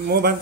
Mua?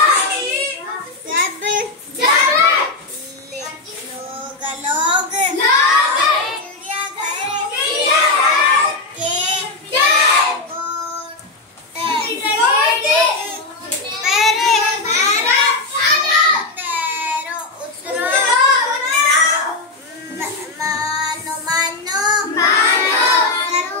मानो मानो मानो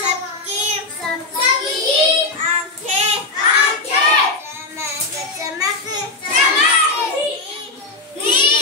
सबकी सबकी आंखें आंखें चमक चमक चमक दी